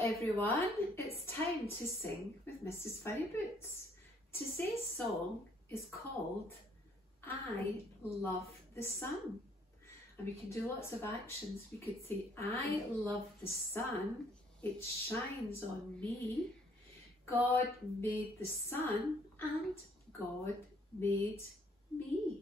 everyone, it's time to sing with Mrs Furryboots. Today's song is called I Love the Sun. And we can do lots of actions. We could say, I love the sun, it shines on me. God made the sun and God made me.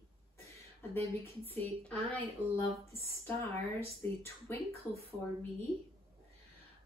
And then we can say, I love the stars, they twinkle for me.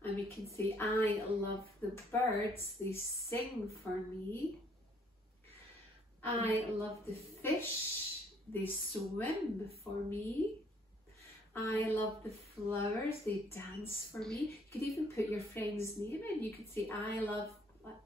And we can say, I love the birds, they sing for me. I love the fish, they swim for me. I love the flowers, they dance for me. You could even put your friend's name in. You could say, I love,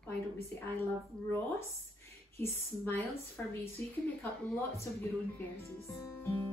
why don't we say, I love Ross. He smiles for me. So you can make up lots of your own verses.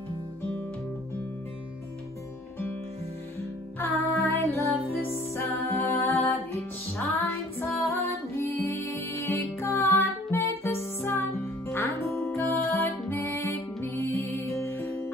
God made the sun and God made me.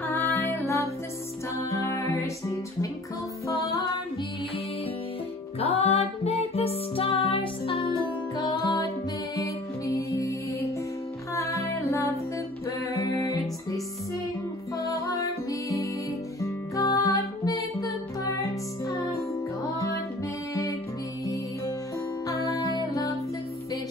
I love the stars, they twinkle for me. God made the stars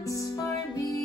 once for me.